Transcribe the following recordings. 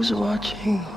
Who's watching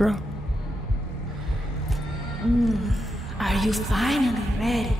Citra? Mm, are you finally ready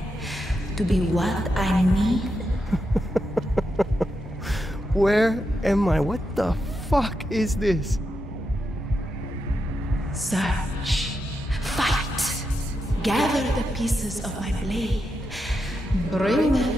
to be what I need? Where am I? What the fuck is this? Search. Fight. Gather the pieces of my blade. Bring them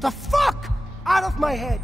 the fuck out of my head!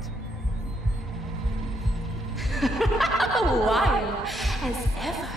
As ever.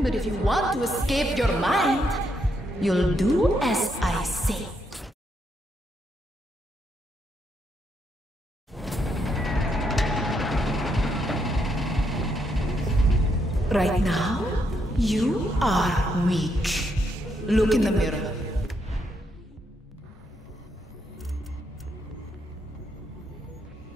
But if you want to escape your mind, you'll do as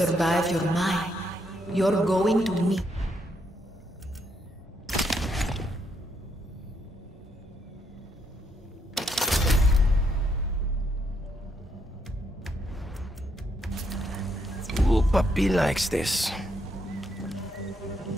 survive your mind, you're going to need. Ooh, puppy likes this.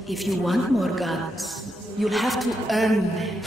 If you want more guns, you'll have to earn them.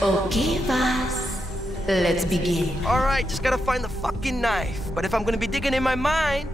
okay, Vaas. Let's begin. Alright, just gotta find the fucking knife. But if I'm gonna be digging in my mind.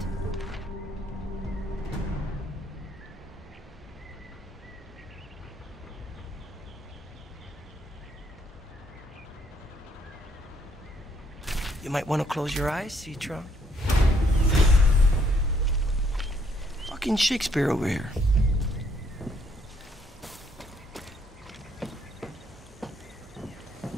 You might want to close your eyes, Citra. Fucking Shakespeare over here.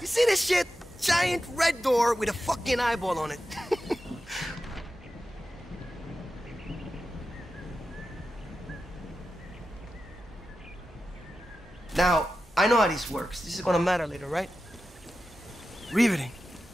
You see this shit? Giant with a fucking eyeball on it. now, I know how this works. This is gonna matter later, right? Riveting.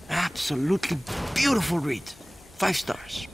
Absolutely beautiful read. Five stars.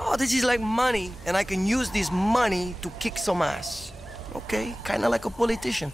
Oh, this is like money, and I can use this money to kick some ass. Okay, kinda like a politician.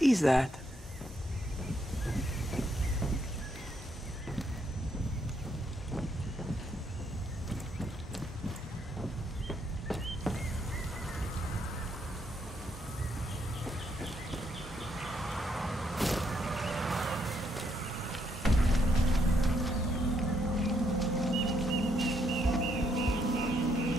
Ease that.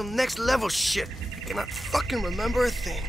Some next level shit. I cannot fucking remember a thing.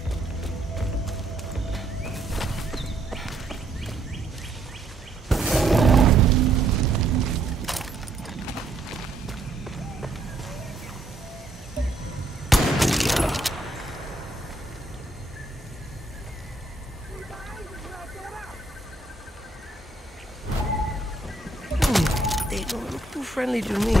They look too friendly to me.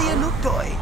Let's get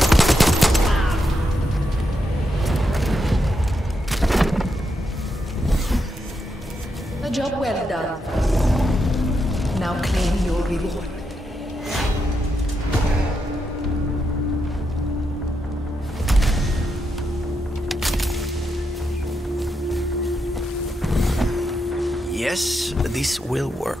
this will work.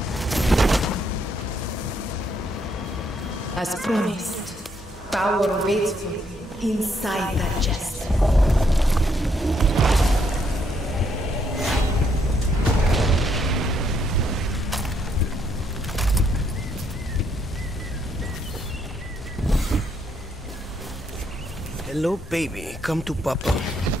Baby. Come to Papa.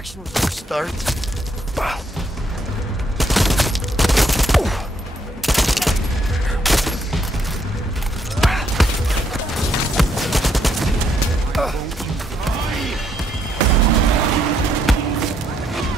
Action was start.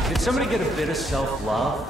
Did somebody get a bit of self-love?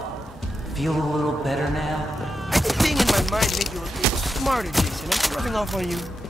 Feel a little better now? I think in my mind made you a little smarter, Jason. I'm rubbing off on you.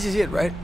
This is it, right?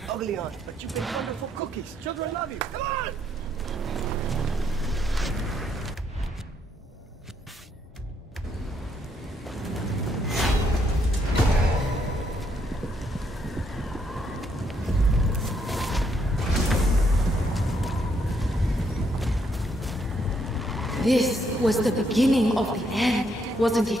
Beginning of the end, wasn't it?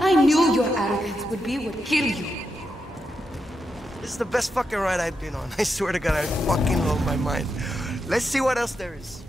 I knew your arrogance would be what killed you. This is the best fucking ride I've been on. I swear to God, I fucking love my mind. Let's see what else there is.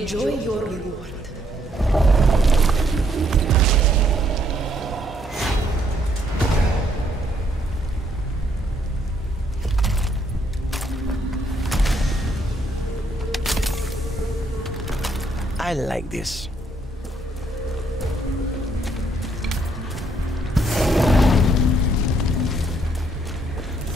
Enjoy your reward. I like this.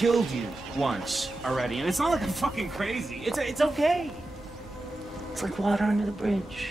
Killed you once already, and it's not like I'm fucking crazy. It's it's okay. It's like water under the bridge.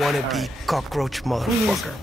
Jason, you is- wanna be cockroach motherfucker.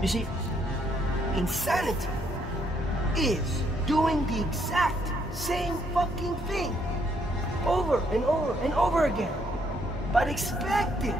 You see, insanity is doing the exact same fucking thing over and over and over again, but expecting,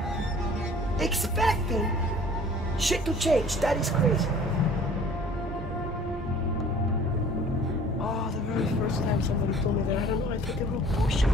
expecting shit to change. That is crazy. Oh, the very first time somebody told me that, I don't know, I thought they were pushing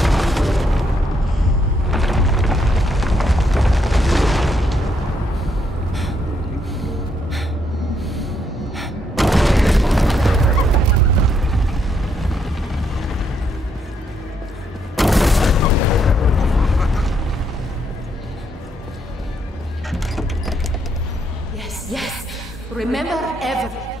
Remember everything.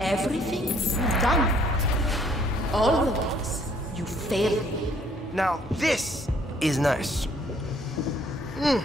Everything you've done. All the ways you failed me. Now, this is nice. Mm.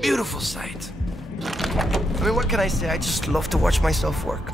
Beautiful sight. I mean, what can I say? I just love to watch myself work.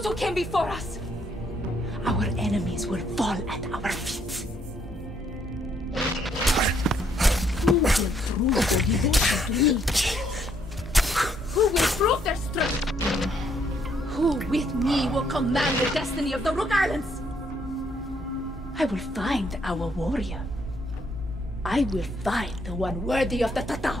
I will find the one worthy of the Tatau.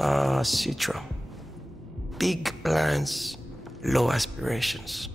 Ah, Citra. Big plans, low aspirations.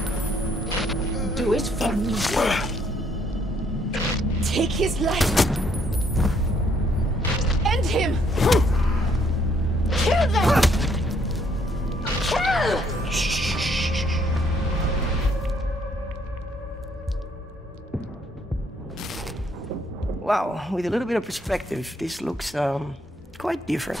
With a little bit of perspective, this looks um, quite different.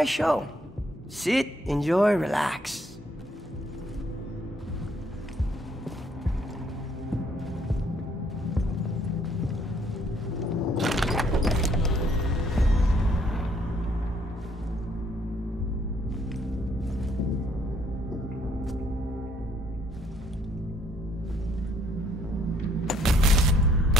My show. Sit, enjoy, relax.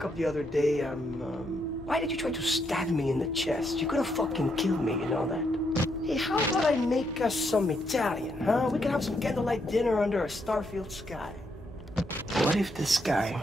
Little hiccup the other day? Um, um, why did you try to stab me in the chest? You could have fucking killed me, you know that? Hey, how about I make us some Italian, huh? We could have some candlelight dinner under a starfield sky. What if the sky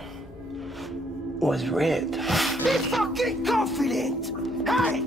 was red? Be fucking confident! Hey!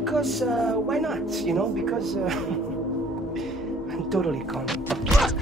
Because, uh, why not? You know, because, uh, I'm totally confident. Fuck!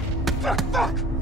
Fuck! Fuck!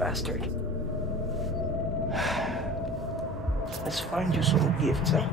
Bastard. Let's find you some gifts, huh?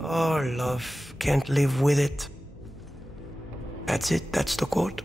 Oh, love, can't live with it. That's it, that's the quote.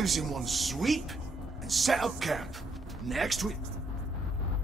Natives in one sweep, and set up camp. Next week.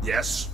Yes?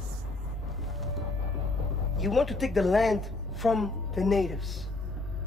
You want to take the land from the natives.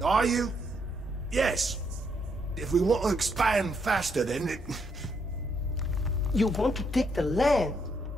Are you? Yes. If we want to expand faster, then it... You want to take the land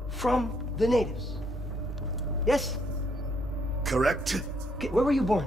from the natives. Yes? Correct? Okay, where were you born?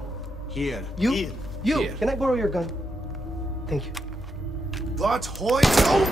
Here. You? Here. You. Here. Can I borrow your gun? Thank you. But Hoyt... Oh!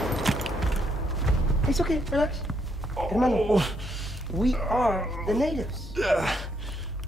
It's okay, relax. Hermano, we are the natives.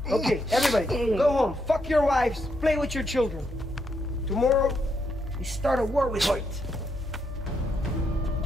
Okay, everybody, go home. Fuck your wives. Play with your children. Tomorrow, we start a war with Hoyt.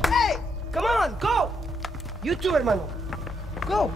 Hey, come on, go. You too, hermano. Go.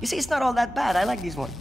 You see, it's not all that bad. I like these ones.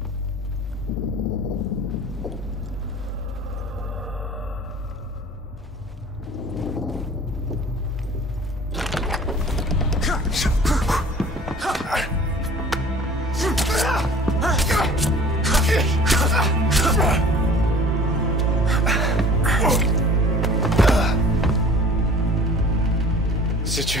Citra,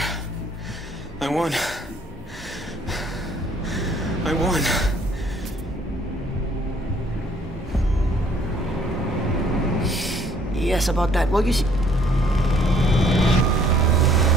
I won. I won. Yes, about that. Well, you see.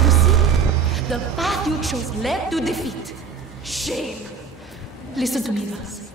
You see? The path you chose led to defeat. Shame. Listen to me, Lance.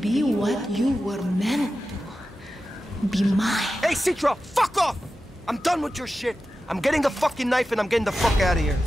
Be what you were meant to. Be mine. Hey, Citra, fuck off! I'm done with your shit. I'm getting the fucking knife and I'm getting the fuck out of here.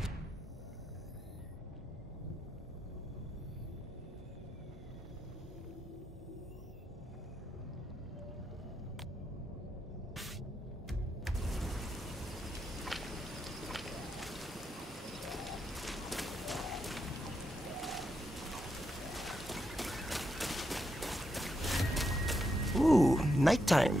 Ooh, nighttime.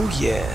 Oh, yeah.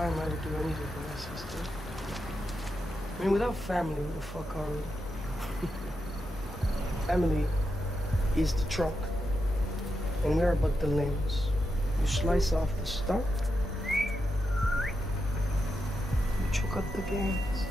Time I would do anything for my sister. I mean, without family, who the fuck are we? family is the trunk, and we're but the limbs. You slice off the stump, you choke up the gains.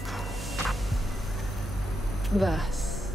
Vaas,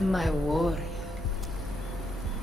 my warrior.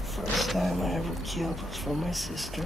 First time I ever killed was for my sister.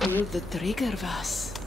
Pull the trigger, Vaas.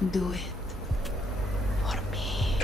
Do it. For me.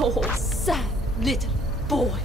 Oh, sad little boy.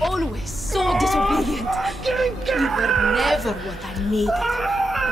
Always so disobedient. You were never what I needed,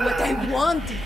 what I wanted.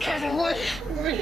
Get away from me!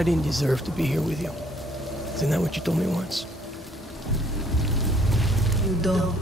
I didn't deserve to be here with you. Isn't that what you told me once? You don't.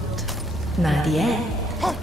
Not yet. Come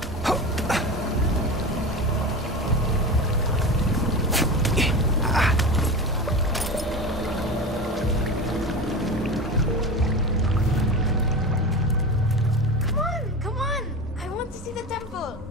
on, come on! I want to see the temple.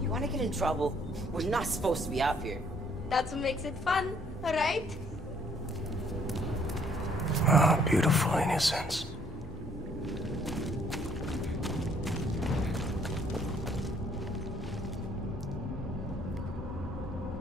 You want to get in trouble? We're not supposed to be out here. That's what makes it fun, alright? Beautiful innocence.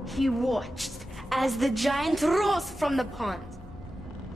He watched as the giant rose from the pond.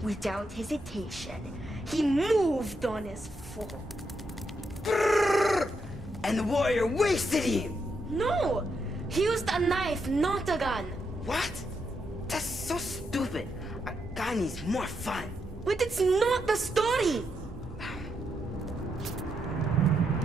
Without hesitation, he moved on his foe. And the warrior wasted him! No! He used a knife, not a gun. What? That's so stupid. A gun is more fun. But it's not the story!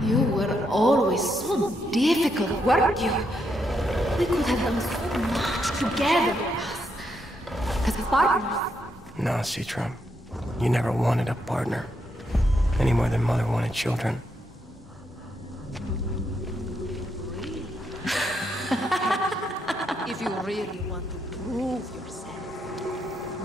You were always so difficult, weren't you? We could have done so much together with us. As partners. No, Citram. You never wanted a partner. Any more than Mother wanted children. if you really want to prove yourself,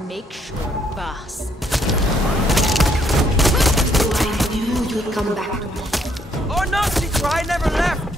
make sure boss. I knew you'd come back to me. Oh no, Citra, I never left!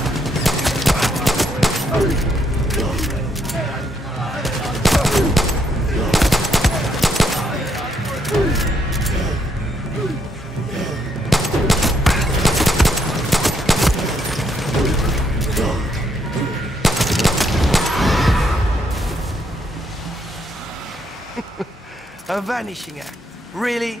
A vanishing act. Really?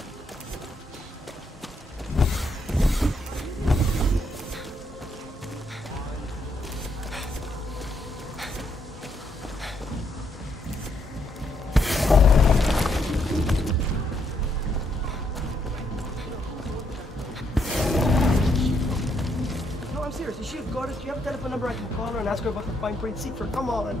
Print secret? Come on.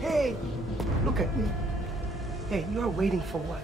Hey, look at me. Hey, you are waiting for what?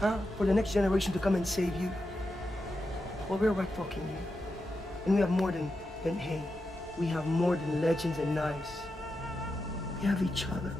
Huh? For the next generation to come and save you? Well, we're right fucking here. And we have more than, than hey, we have more than legends and knives. We have each other.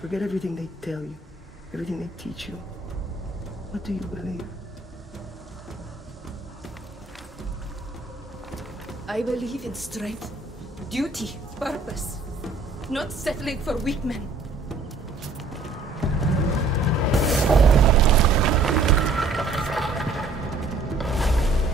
Forget everything they tell you, everything they teach you. What do you believe? I believe in strength, duty, purpose, not settling for weak men.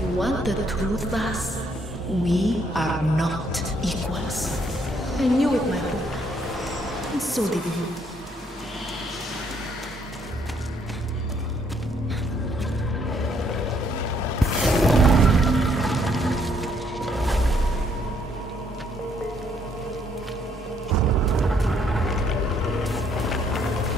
You want the truth, Vaas? We are not equals. I knew it, my boy. And so did. You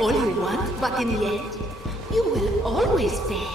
all you want, but in the end, you will always fail.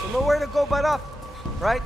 So nowhere to go but up, right?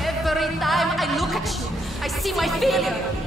Every time I look at you, I see my failure.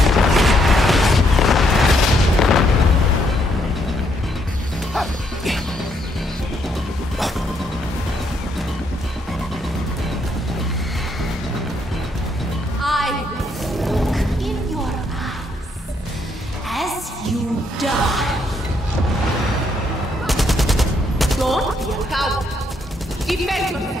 Defend yourself.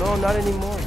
No, not anymore.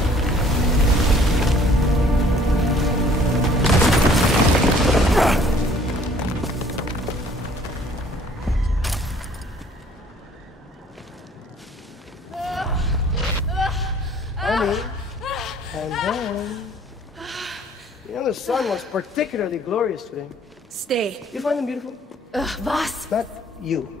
Particularly glorious today. Stay. You find them beautiful? Ugh, was? Not you.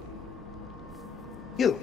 You.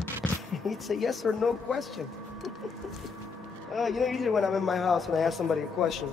it's a yes or no question. uh, you know, usually when I'm in my house and I ask somebody a question,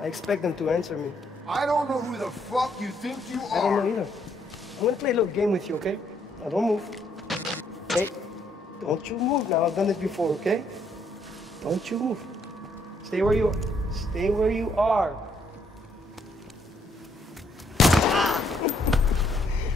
I expect them to answer me. I don't know who the fuck you think you are. I don't know either. I'm gonna play a little game with you, okay? Now don't move. Hey, don't you move now. I've done this before, okay? Don't you move. Stay where you are. Stay where you are.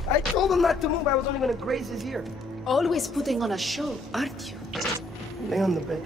I told him not to move. I was only gonna graze his ear. Always putting on a show, aren't you? Lay on the bed.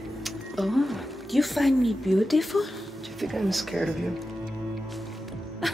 Oh, do you find me beautiful? Do you think I'm scared of you?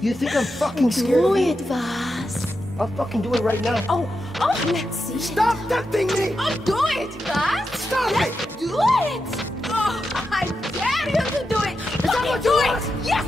you think I'm fucking scared Do of you? Do it, Vaas. I'll fucking do it right now. Oh, oh, let's see. Stop tempting me! Oh, do it, Vaas. Stop it! Let's do it. Oh, I dare you to do it. Is that what do you it? want? Yes.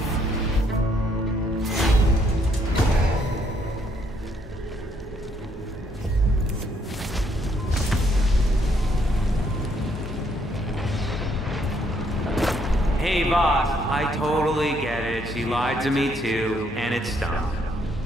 Hey, boss, I totally get it. She lied to me too, and it stunk.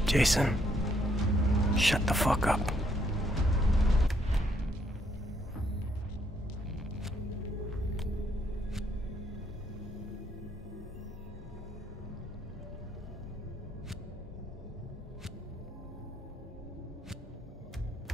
Jason, shut the fuck up.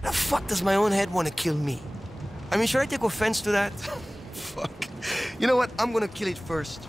The fuck does my own head want to kill me? I mean, should I take offense to that? fuck. You know what? I'm gonna kill it first.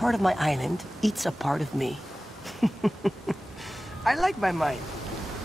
Part of my island. It's a part of me. I like my mind.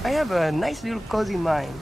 I have a nice little cozy mind.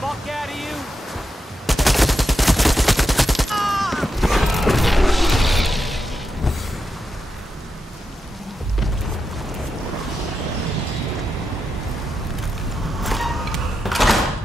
Fuck out of you!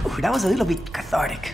Ooh, that was a little bit cathartic.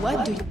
What do you...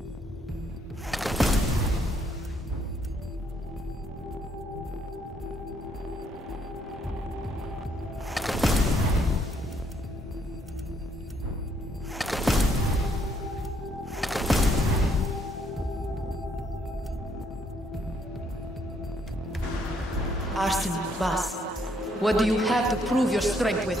your strength with?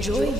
Enjoy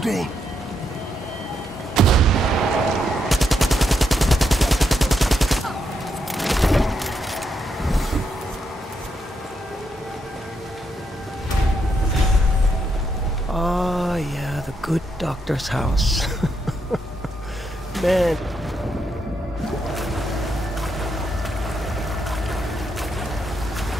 Today. Oh, yeah, the good doctor's house. Man.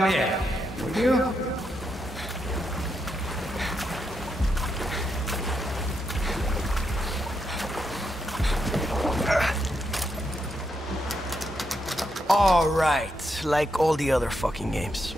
Come here. Would you? All right, like all the other fucking games.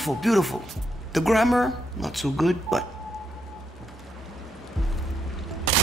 Beautiful, beautiful. The grammar, not so good, but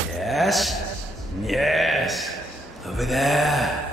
Yes? Yes. Over there.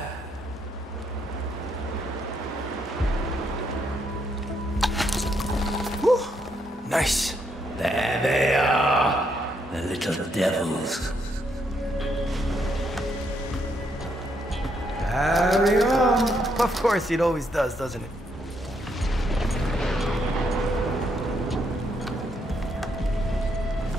nice. There they are. The little devils. Carry on. Of course, it always does, doesn't it?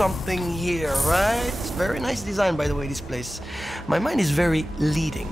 Something here, right? Very nice design, by the way, this place. My mind is very leading.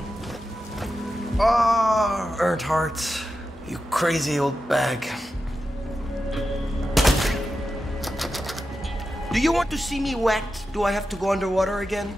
Ah, oh, Earnhardt, you crazy old bag. Do you want to see me wet? Do I have to go underwater again?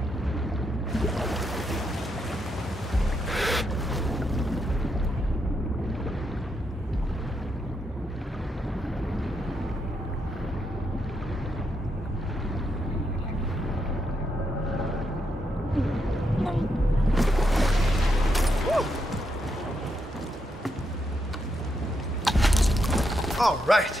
All right.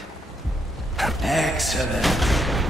Excellent.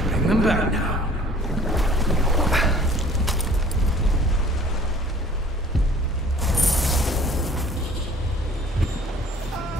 Bring them back now.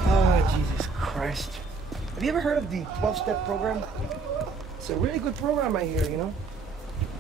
Oh, Jesus Christ. Have you ever heard of the 12-step program? It's a really good program, I hear, you know?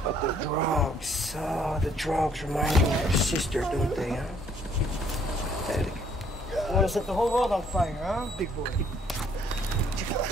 But the drugs, oh, the drugs remind you of your sister, don't they, huh? Hey, you want to set the whole world on fire, huh, big boy?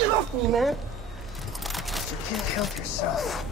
Get off me, man! You can't help yourself.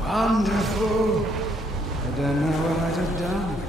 Wonderful. I don't know what I'd have done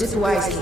Use it wisely.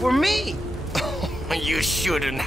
For me! you shouldn't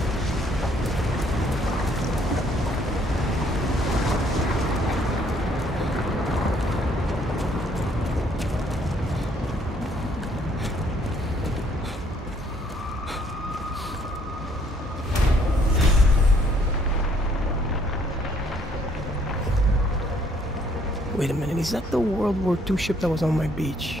is that the World War II ship that was on my beach?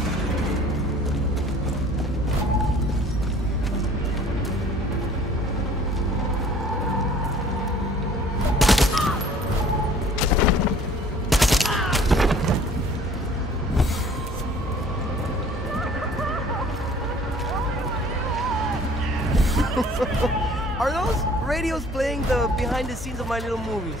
Behind the scenes of my little movies?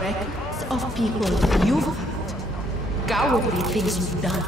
Records of people you've hurt. Cowardly things you've done.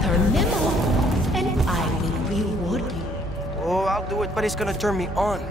Turn them off, and I will reward you. Oh, I'll do it, but it's gonna turn me on.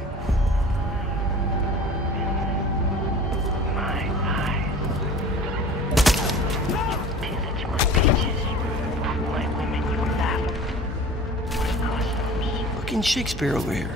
Shakespeare over here.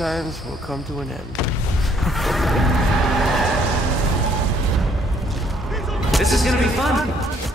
Times will come to an end. This is gonna be fun.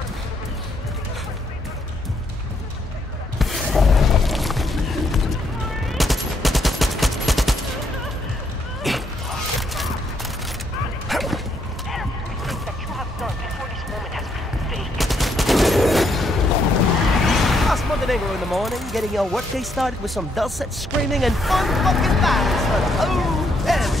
getting your workday started with some dulcet screaming and fun fucking battles for the whole family.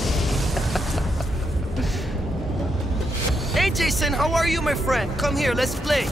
hey, Jason, how are you, my friend? Come here, let's play.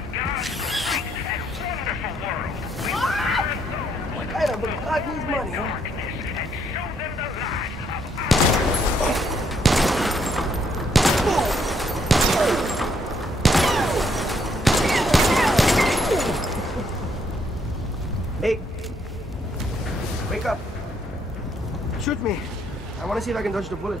See if I can dodge the bullet.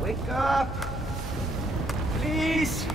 Wake up! Please!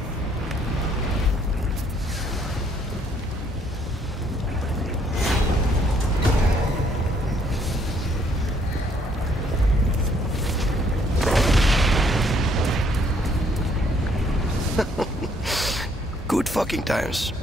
Good fucking times.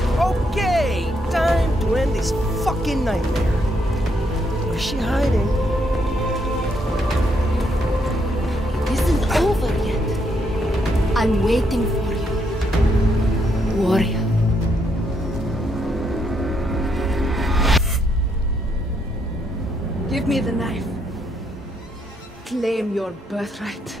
Birthright.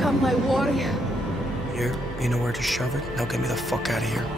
Come, my warrior. Here, you know where to shove it? Now get me the fuck out of here.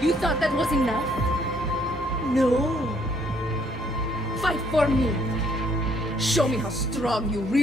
You thought that was enough? No. Fight for me. Show me how strong you really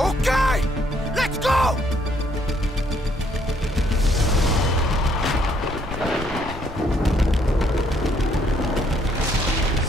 Okay, let's go!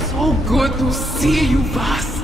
So good to see you, Vaas.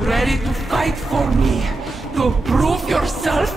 Ready to fight for me. To prove yourself.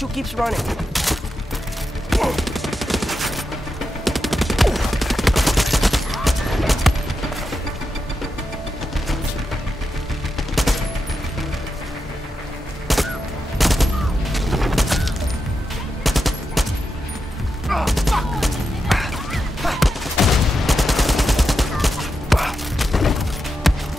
Who keeps running.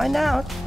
Find out.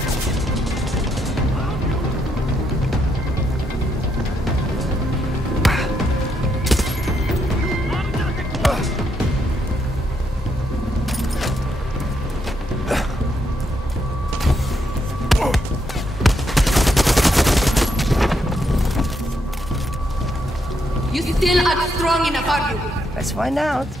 find out.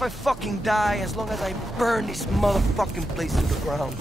if I fucking die as long as I burn this motherfucking place to the ground.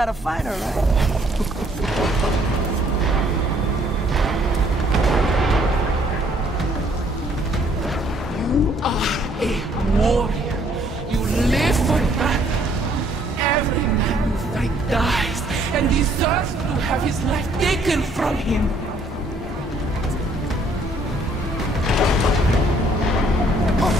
not a fighter, right?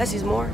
less is more.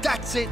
that's it.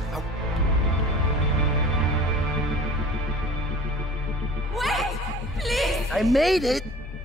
Wait, please! I made it,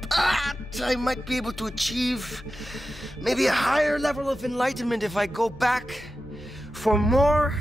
but I might be able to achieve maybe a higher level of enlightenment if I go back for more